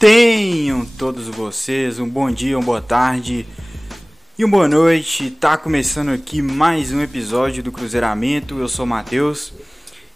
Tenham todos vocês um bom dia, uma boa tarde e uma boa noite. Tá começando aqui mais um episódio do Cruzeiramento. Eu sou Matheus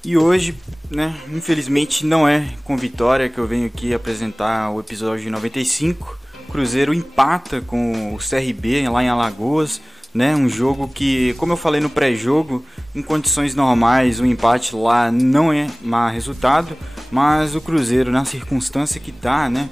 e hoje, né, infelizmente não é com vitória que eu venho aqui apresentar o episódio 95. O Cruzeiro empata com o CRB lá em Alagoas, né? Um jogo que, como eu falei no pré-jogo, em condições normais o empate lá não é má resultado, mas o Cruzeiro na circunstância que está, né?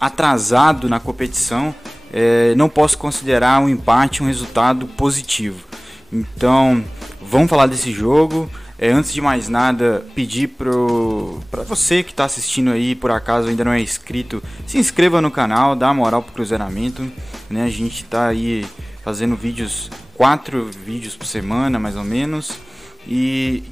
Atrasado na competição, é, não posso considerar um empate um resultado positivo. Então, vamos falar desse jogo. É, antes de mais nada, pedir para você que está assistindo aí, por acaso ainda não é inscrito, se inscreva no canal, dá moral pro Cruzeiramento. Né? A gente está aí fazendo vídeos, quatro vídeos por semana, mais ou menos. E,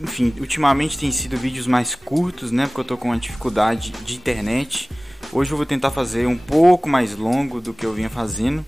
enfim, ultimamente tem sido vídeos mais curtos, né? Porque eu tô com uma dificuldade de internet. Hoje eu vou tentar fazer um pouco mais longo do que eu vinha fazendo.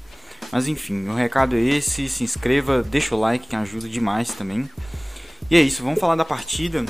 Mas enfim, o recado é esse. Se inscreva, deixa o like que ajuda demais também. E é isso, vamos falar da partida.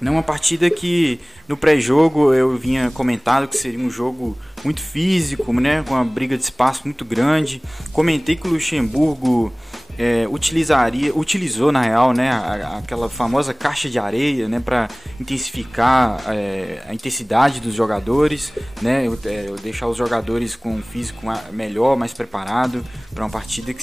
Não uma partida que no pré-jogo eu vinha comentado que seria um jogo muito físico, né, com uma briga de espaço muito grande. Comentei que o Luxemburgo é, utilizaria, utilizou na real, né, aquela famosa caixa de areia, né, para intensificar é, a intensidade dos jogadores, né, é, deixar os jogadores com um físico melhor, mais preparado para uma partida que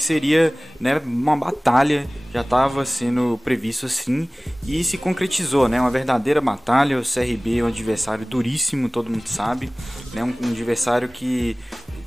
seria, né, uma batalha, já estava sendo previsto assim e se concretizou, né, uma verdadeira batalha. O CRB é um adversário duríssimo, todo mundo sabe, né, um, um adversário que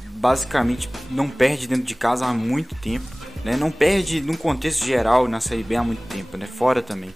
basicamente não perde dentro de casa há muito tempo né? Não perde num contexto geral na Série B há muito tempo, né? Fora também.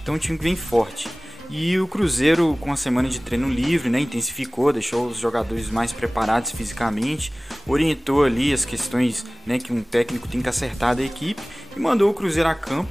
Então o time vem forte. E o Cruzeiro, com a semana de treino livre, né, intensificou, deixou os jogadores mais preparados fisicamente, orientou ali as questões né, que um técnico tem que acertar da equipe e mandou o Cruzeiro a campo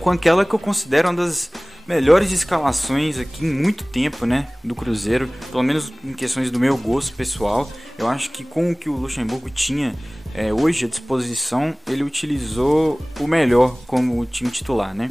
com aquela que eu considero uma das melhores escalações aqui em muito tempo, né, do Cruzeiro, pelo menos em questões do meu gosto pessoal. Eu acho que com o que o Luxemburgo tinha é, hoje à disposição, ele utilizou o melhor como time titular, né?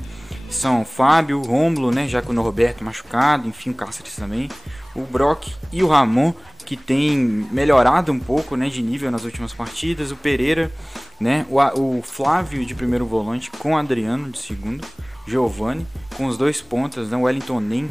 São Fábio, Rômulo, né, já com o Roberto machucado, enfim, o Cáceres também, o Brock e o Ramon, que tem melhorado um pouco, né, de nível nas últimas partidas, o Pereira, né, o, o Flávio de primeiro volante com o Adriano de segundo, Giovani, com os dois pontas, né, Wellington Nem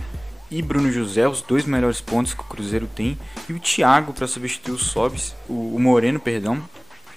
e Bruno José, os dois melhores pontos que o Cruzeiro tem, e o Thiago para substituir o Sobis, o Moreno, perdão,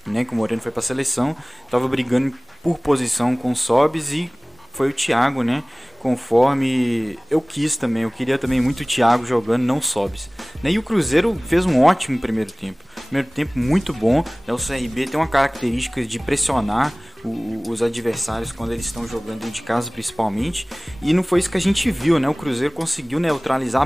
né, que o Moreno foi para a seleção, estava brigando por posição com o Sobis e foi o Thiago, né, conforme eu quis também. Eu queria também muito o Thiago jogando, não Sobis. Né, e o Cruzeiro fez um ótimo primeiro tempo. Primeiro tempo muito bom. Né, o CRB tem uma característica de pressionar o, os adversários quando eles estão jogando dentro de casa, principalmente. E não foi isso que a gente viu, né? O Cruzeiro conseguiu neutralizar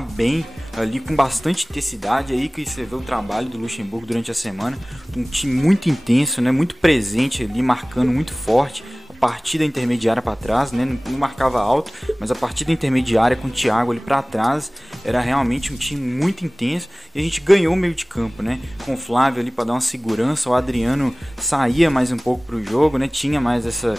bem ali com bastante intensidade aí que você vê o trabalho do Luxemburgo durante a semana, um time muito intenso, né? Muito presente ali, marcando muito forte partida intermediária para trás, né? Não, não, marcava alto, mas a partida intermediária com o Thiago ali para trás era realmente um time muito intenso e a gente ganhou o meio de campo, né? Com o Flávio ali para dar uma segurança, o Adriano saía mais um pouco para o jogo, né? Tinha mais essa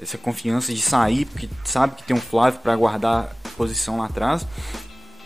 essa confiança de sair, porque sabe que tem um Flávio para guardar posição lá atrás.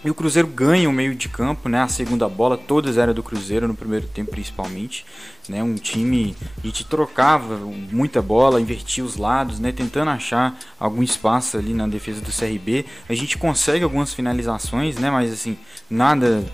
E o Cruzeiro ganha o meio de campo, né? A segunda bola, todas eram do Cruzeiro no primeiro tempo, principalmente. Né? Um time a gente trocava muita bola, invertia os lados, né? Tentando achar algum espaço ali na defesa do CRB. A gente consegue algumas finalizações, né? Mas assim, nada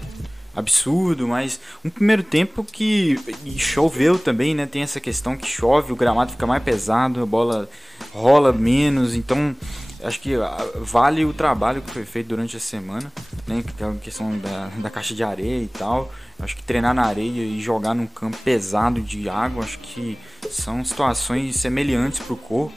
absurdo, mas um primeiro tempo que choveu também, né? Tem essa questão que chove, o gramado fica mais pesado, a bola rola menos, então acho que ah, vale o trabalho que foi feito durante a semana, né? Que é a questão da, da caixa de areia e tal. Acho que treinar na areia e jogar num campo pesado de água, acho que são situações semelhantes para o corpo.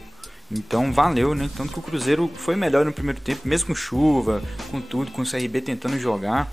Então valeu, né? Tanto que o Cruzeiro foi melhor no primeiro tempo, mesmo com chuva, com tudo, com o CRB tentando jogar.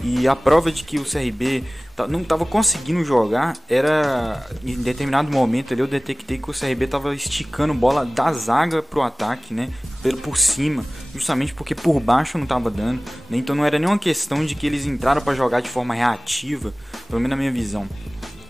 E a prova de que o CRB não estava conseguindo jogar era em determinado momento ali eu detectei que o CRB estava esticando bola da zaga pro ataque, né? Pelo por cima, justamente porque por baixo não estava dando. Né? Então não era nenhuma questão de que eles entraram para jogar de forma reativa, pelo menos na minha visão.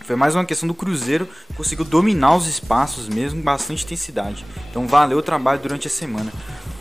Foi mais uma questão do Cruzeiro conseguiu dominar os espaços mesmo com bastante intensidade. Então valeu o trabalho durante a semana.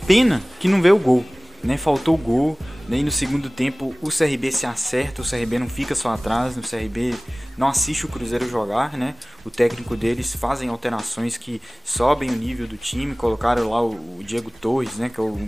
Pena que não veio o gol, né? Faltou o gol E no segundo tempo o CRB se acerta, o CRB não fica só atrás, o CRB não assiste o Cruzeiro jogar, né? O técnico deles fazem alterações que sobem o nível do time, colocaram lá o, Diego Torres, né? Que é o,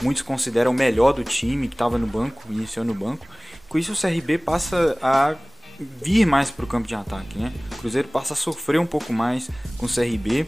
muitos consideram o melhor do time, que estava no banco, iniciou no banco. Com isso o CRB passa a vir mais para o campo de ataque, né? O Cruzeiro passa a sofrer um pouco mais com o CRB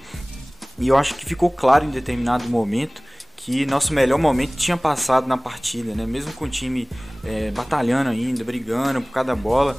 e eu acho que ficou claro em determinado momento que nosso melhor momento tinha passado na partida, né? Mesmo com o time é, batalhando ainda, brigando por cada bola,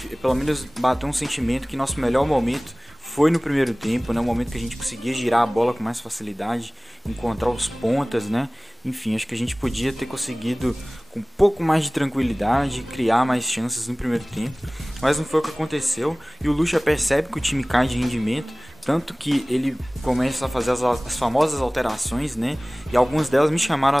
pelo menos bateu um sentimento que nosso melhor momento foi no primeiro tempo, né? O momento que a gente conseguia girar a bola com mais facilidade, encontrar os pontas, né? Enfim, acho que a gente podia ter conseguido com um pouco mais de tranquilidade criar mais chances no primeiro tempo, mas não foi o que aconteceu. E o Lucha percebe que o time cai de rendimento, tanto que ele começa a fazer as, as, famosas alterações, né? E algumas delas me chamaram a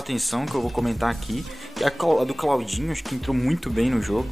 atenção, que eu vou comentar aqui. Que é a do Claudinho, acho que entrou muito bem no jogo.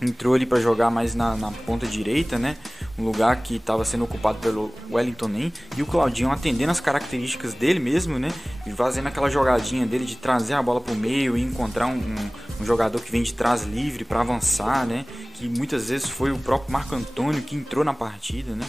Entrou ali para jogar mais na, na, ponta direita, né? Um lugar que estava sendo ocupado pelo Wellington Nem. E o Claudinho atendendo as características dele mesmo, né? E fazendo aquela jogadinha dele de trazer a bola para o meio e encontrar um, um, um, jogador que vem de trás livre para avançar, né? Que muitas vezes foi o próprio Marco Antônio que entrou na partida, né?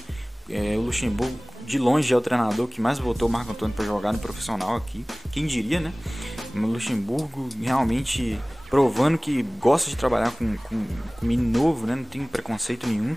É, o Luxemburgo, de longe, é o treinador que mais botou o Marco Antônio para jogar no profissional aqui. Quem diria, né? O Luxemburgo realmente provando que gosta de trabalhar com, com, com menino novo, né? Não tem preconceito nenhum.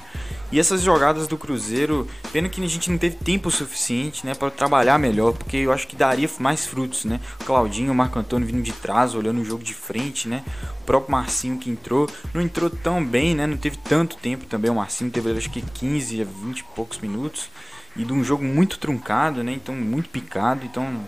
E essas jogadas do Cruzeiro, pena que a gente não teve tempo suficiente, né, para trabalhar melhor, porque eu acho que daria mais frutos, né? O Claudinho, o Marco Antônio vindo de trás, olhando o jogo de frente, né? O próprio Marcinho que entrou, não entrou tão bem, né? Não teve tanto tempo também. O Marcinho teve acho que 15 a 20 e poucos minutos e de um jogo muito truncado, né? Então muito picado, então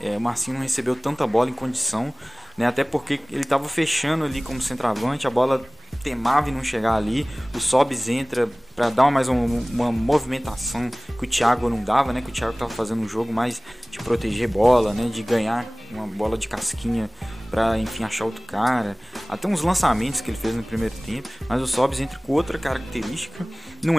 é, o Marcinho não recebeu tanta bola em condição né? Até porque ele estava fechando ali como centroavante, a bola temava em não chegar ali, o Sobis entra para dar mais uma, uma, movimentação que o Thiago não dava, né? Que o Thiago estava fazendo um jogo mais de proteger bola, né? De ganhar uma bola de casquinha para enfim achar outro cara. Até uns lançamentos que ele fez no primeiro tempo, mas o Sobis entra com outra característica, não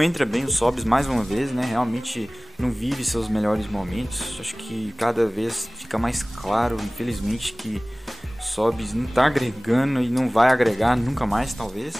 entra bem o Sobis mais uma vez, né? Realmente não vive seus melhores momentos. Acho que cada vez fica mais claro, infelizmente, que Sobis não está agregando e não vai agregar nunca mais, talvez.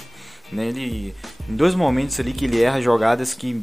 Né? Ele, em dois momentos ali que ele erra jogadas que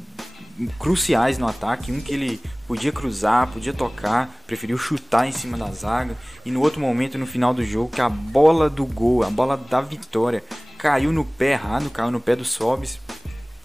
cruciais no ataque, um que ele podia cruzar, podia tocar, preferiu chutar em cima da zaga, e no outro momento no final do jogo que a bola do gol, a bola da vitória, caiu no pé errado, caiu no pé do Sobis,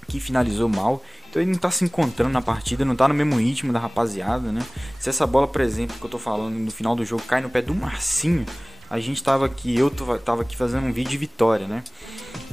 que finalizou mal. Então ele não está se encontrando na partida, não está no mesmo ritmo da rapaziada, né? Se essa bola, por exemplo, que eu tô falando no final do jogo cai no pé do Marcinho, a gente estava aqui, eu estava aqui fazendo um vídeo de vitória, né?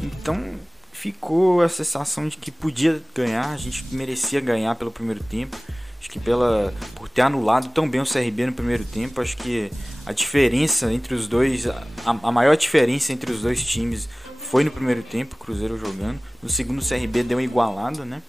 Então ficou a sensação de que podia ganhar, a gente merecia ganhar pelo primeiro tempo. Acho que pela por ter anulado tão bem o CRB no primeiro tempo, acho que a diferença entre os dois, a, a maior diferença entre os dois times foi no primeiro tempo, Cruzeiro jogando. No segundo o CRB deu uma igualada, né?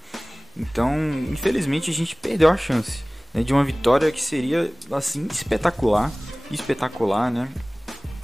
Então, infelizmente a gente perdeu a chance né, de uma vitória que seria assim espetacular, espetacular, né?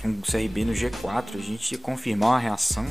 Com o CRB no G4, a gente confirmar a reação,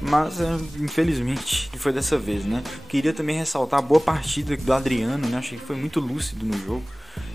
mas é, infelizmente foi dessa vez, né? Queria também ressaltar a boa partida do Adriano, né? Achei que foi muito lúcido no jogo.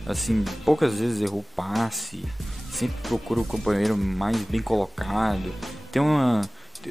Assim, poucas vezes errou passe, sempre procura o companheiro mais bem colocado. Tem uma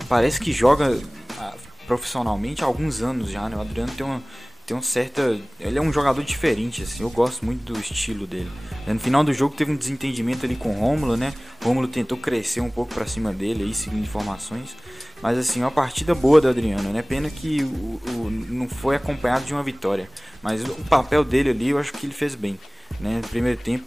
parece que joga ah, profissionalmente há alguns anos já, né? O Adriano tem uma tem um certa. Ele é um jogador diferente, assim. Eu gosto muito do estilo dele. No final do jogo teve um desentendimento ali com o Rômulo, né? O Rômulo tentou crescer um pouco para cima dele aí, seguindo informações. Mas assim, uma partida boa do Adriano, né? Pena que o, o, não foi acompanhado de uma vitória. Mas o papel dele ali eu acho que ele fez bem. Né? No primeiro tempo,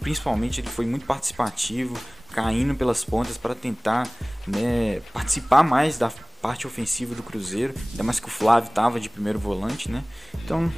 principalmente, ele foi muito participativo, caindo pelas pontas para tentar né, participar mais da parte ofensiva do Cruzeiro, ainda mais que o Flávio estava de primeiro volante, né? Então,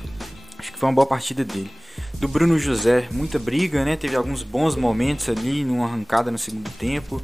acho que foi uma boa partida dele. Do Bruno José, muita briga, né? Teve alguns bons momentos ali, numa arrancada no segundo tempo,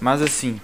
mas assim,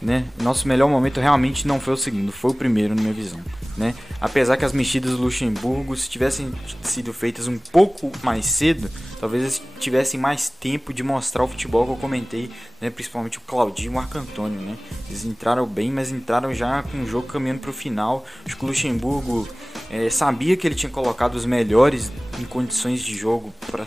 né? Nosso melhor momento realmente não foi o segundo, foi o primeiro na minha visão. Né? Apesar que as mexidas do Luxemburgo, se tivessem sido feitas um pouco mais cedo, talvez eles tivessem mais tempo de mostrar o futebol que eu comentei, né? principalmente o Claudinho e o Marco Antônio. Né? Eles entraram bem, mas entraram já com o jogo caminhando para o final. Acho que o Luxemburgo é, sabia que ele tinha colocado os melhores em condições de jogo para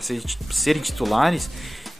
ser, serem titulares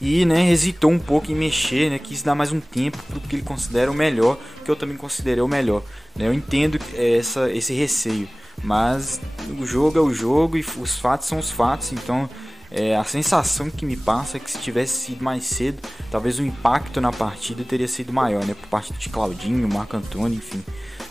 e né, hesitou um pouco em mexer, né, quis dar mais um tempo para o que ele considera o melhor, que eu também considerei o melhor. Né? Eu entendo essa, esse receio, mas o jogo é o jogo e os fatos são os fatos, então é, a sensação que me passa é que se tivesse sido mais cedo, talvez o impacto na partida teria sido maior, né, por parte de Claudinho, Marco Antônio, enfim,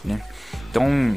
né. Então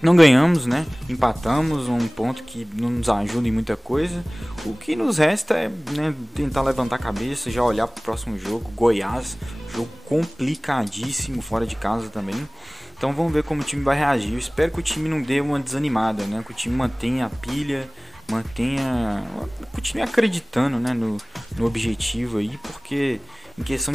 não ganhamos, né? Empatamos, um ponto que não nos ajuda em muita coisa. O que nos resta é né, tentar levantar a cabeça, já olhar para o próximo jogo, Goiás, jogo complicadíssimo fora de casa também. Então vamos ver como o time vai reagir. Eu espero que o time não dê uma desanimada, né? Que o time mantenha a pilha, mantenha, continue acreditando, né, no, no objetivo aí, porque em questão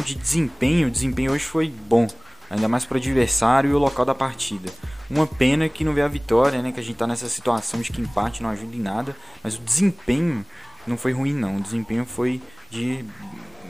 de desempenho, o desempenho hoje foi bom ainda mais para o adversário e o local da partida. Uma pena que não vê a vitória, né? Que a gente está nessa situação de que empate não ajuda em nada, mas o desempenho não foi ruim não. O desempenho foi de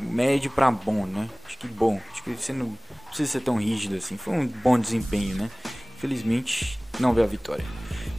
médio para bom, né? Acho que bom. Acho que você não precisa ser tão rígido assim. Foi um bom desempenho, né? Infelizmente não vê a vitória.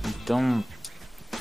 Então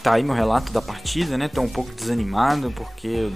tá aí meu relato da partida, né? Tô um pouco desanimado porque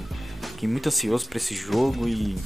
fiquei muito ansioso para esse jogo e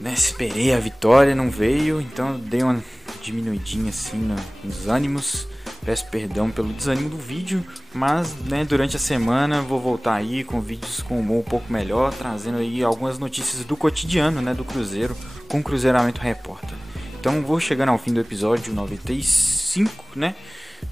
né, esperei a vitória, não veio, então dei uma diminuidinha assim nos ânimos. Peço perdão pelo desânimo do vídeo, mas né, durante a semana vou voltar aí com vídeos com humor um pouco melhor, trazendo aí algumas notícias do cotidiano né, do Cruzeiro com o Cruzeiramento Repórter. Então vou chegando ao fim do episódio 95, né?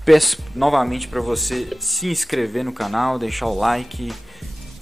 Peço novamente para você se inscrever no canal, deixar o like,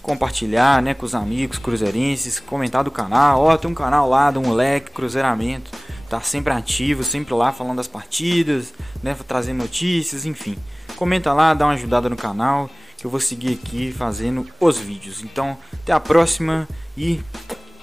compartilhar, né, com os amigos cruzeirenses, comentar do canal. Ó, tem um canal lá do moleque Cruzeiramento, tá sempre ativo, sempre lá falando das partidas, né, trazendo notícias, enfim. Comenta lá, dá uma ajudada no canal, que eu vou seguir aqui fazendo os vídeos. Então, até a próxima e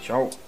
tchau.